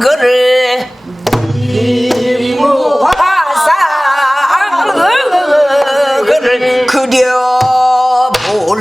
그를 화상을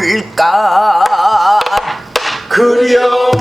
그려볼까? 그려볼까?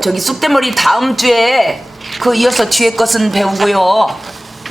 저기 쑥대머리 다음 주에 그 이어서 뒤에 것은 배우고요.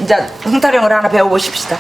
이제 흥타령을 하나 배워보십시다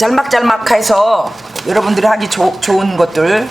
짤막짤막해서 여러분들이 하기 조- 좋은 것들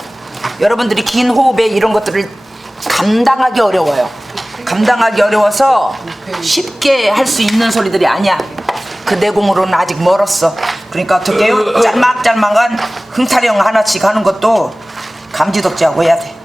여러분들이 긴 호흡에 이런 것들을 감당하기 어려워요. 감당하기 어려워서 쉽게 할 수 있는 소리들이 아니야. 그 내공으로는 아직 멀었어. 그러니까 어떻게 해요? 짤막짤막한 흥타령 하나씩 하는 것도 감지덕지하고 해야 돼.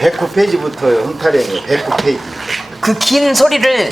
109페이지부터요 흥타령이 109페이지. 그 긴 소리를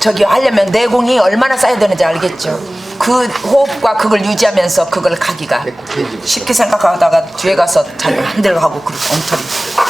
저기 하려면 내공이 얼마나 쌓여야 되는지 알겠죠. 그 호흡과 그걸 유지하면서 그걸 가기가 109페이지부터 쉽게 생각하다가 뒤에 가서 잘 안 들어가고 그 엉터리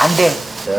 안 돼. 자,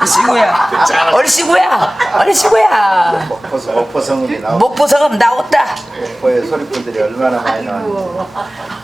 얼씨구야. 얼씨구야. 얼씨구야. 목포, 목포성음이 나오고 목보성음 나왔다. 목포의 소리꾼들이 얼마나 많이 나오는지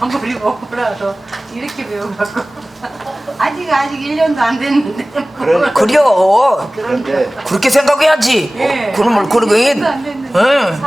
아무리 먹으라도 이렇게 배워갖고 아직 아직 1년도 안 됐는데 그려. 그런데 그렇게 생각해야지. 예. 그놈을 그러게. 일도 안 됐는데. 응.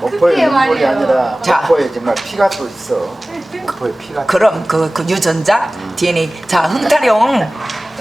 목포의 눈물이 말이에요. 아니라 자. 목포에 정말 피가 또 있어 목포에 피가 그럼 그, 그 유전자 DNA 자 흥타령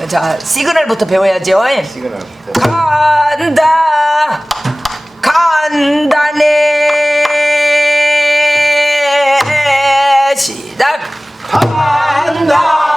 자 시그널부터 배워야죠 시그널부터 간다 간다네 시작 간다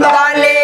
간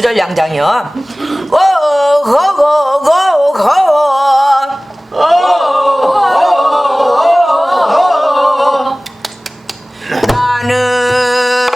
구절 양장이요. 나는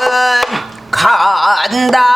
간다네.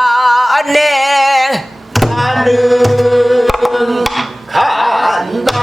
나는 간다네.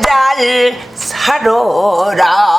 너잘 살아라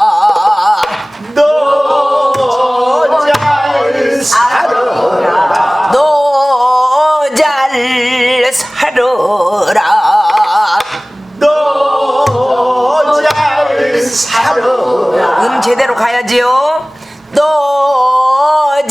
제대로 가야지요. 너잘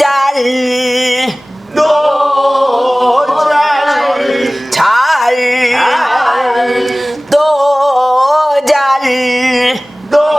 너잘 잘, 너 잘, 너잘.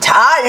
잘,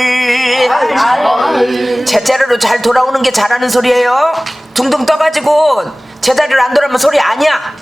제자리로 잘 돌아오는 게 잘하는 소리예요. 둥둥 떠가지고 제자리로 안 돌아오면 소리 아니야.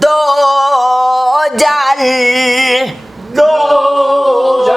너 잘, 너잘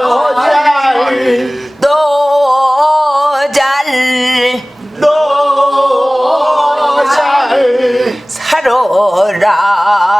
너 잘, 너잘 살아라,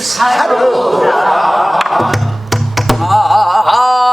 살아라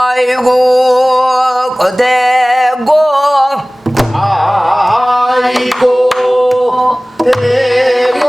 아이고 그대고. 아이고 대고.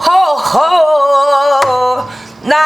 허허 나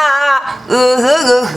으흐흐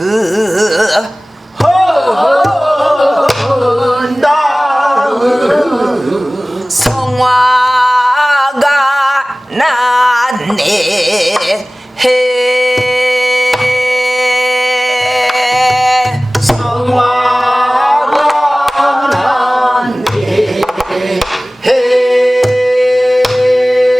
나 성화가 났네 해.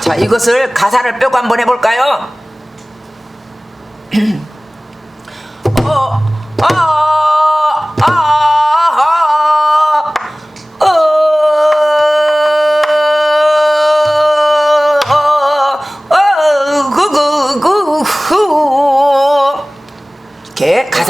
자, 이것을 가사를 빼고 한번 해볼까요?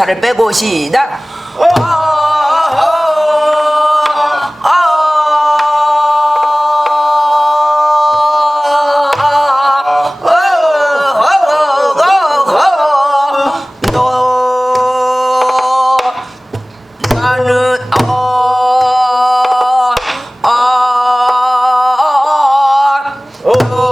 가사를 빼고 시작. 너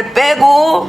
가사를 빼고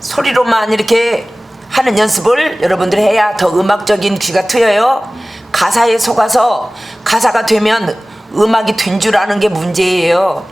소리로만 이렇게 하는 연습을 여러분들이 해야 더 음악적인 귀가 트여요. 가사에 속아서 가사가 되면 음악이 된 줄 아는 게 문제예요.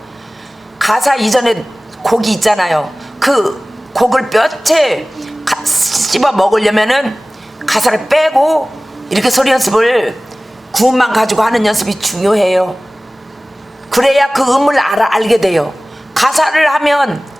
가사 이전에 곡이 있잖아요. 그 곡을 가- 씹어 먹으려면은 가사를 빼고 이렇게 소리 연습을 구음만 가지고 하는 연습이 중요해요. 그래야 그 음을 알아, 알게 돼요. 가사를 하면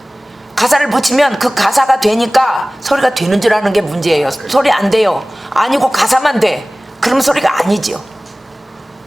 가사를 붙이면 그 가사가 되니까 소리가 되는 줄 아는 게 문제예요. 소리 안 돼요. 아니고 가사만 돼. 그럼 소리가 아니지요.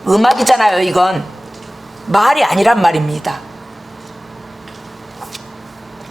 음악이잖아요, 이건. 말이 아니란 말입니다.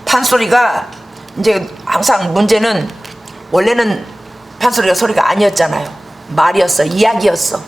판소리가 이제 항상 문제는 원래는 판소리가 소리가 아니었잖아요. 말이었어. 이야기였어.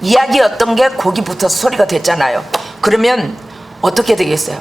이야기였던 게 곡이 붙어서 소리가 됐잖아요. 그러면 어떻게 되겠어요?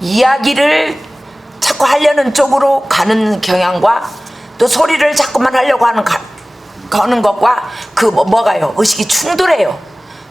이야기를 자꾸 하려는 쪽으로 가는 경향과 또 소리를 자꾸만 하려고 하는 가, 가는 것과 그 뭐, 뭐가요? 의식이 충돌해요.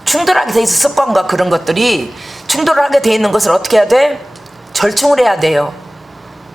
충돌하게 돼 있어 습관과 그런 것들이 충돌하게 돼 있는 것을 어떻게 해야 돼? 절충을 해야 돼요.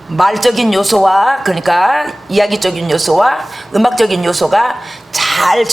말적인 요소와 그러니까 이야기적인 요소와 음악적인 요소가 잘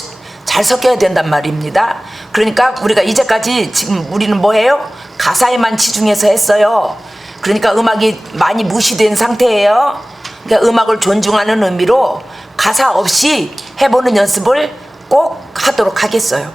잘 섞여야 된단 말입니다. 그러니까 우리가 이제까지 지금 우리는 뭐해요? 가사에만 치중해서 했어요. 그러니까 음악이 많이 무시된 상태예요. 그러니까 음악을 존중하는 의미로 가사 없이 해보는 연습을 꼭 하도록 하겠어요.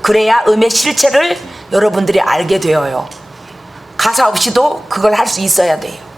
그래야 음의 실체를 여러분들이 알게 되어요. 가사 없이도 그걸 할 수 있어야 돼요.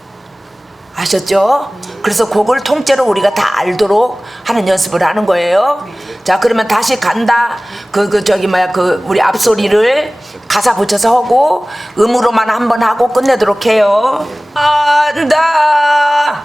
아셨죠? 그래서 곡을 통째로 우리가 다 알도록 하는 연습을 하는 거예요. 자, 그러면 다시 간다. 그, 그, 저기, 뭐야, 그, 우리 앞소리를 가사 붙여서 하고, 음으로만 한 번 하고 끝내도록 해요. 간다,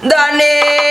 간다네.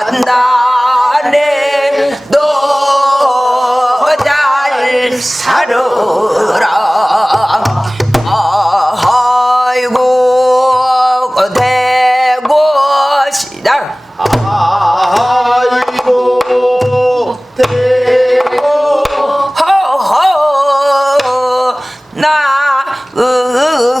나 으, 으,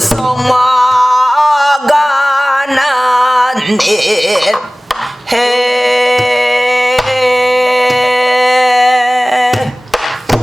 성화가 난네 해.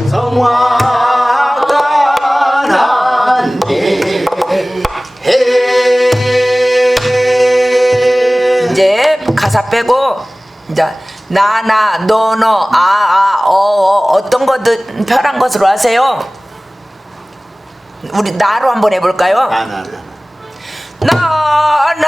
성화가 난네 해. 이제 가사 빼고 이제 나나 너 너 아 아 어, 어 어떤 거든 편한 것으로 하세요. 우리 나로 한번 해볼까요? 나 나 나 나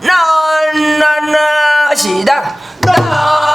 나 나 나 나 시작 나나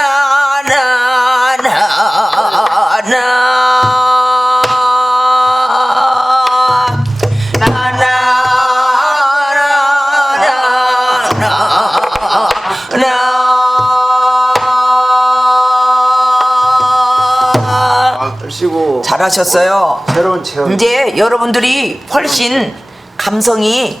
시고 잘하셨어요. 새로운 체험 이제 여러분들이 훨씬 감성이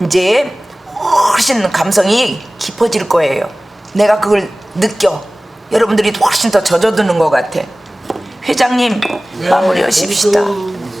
이제 훨씬 감성이 깊어질 거예요. 내가 그걸 느껴. 여러분들이 훨씬 더 젖어드는 것 같아. 회장님 마무리하십시다.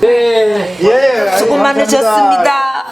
예 수고 감사합니다. 많으셨습니다.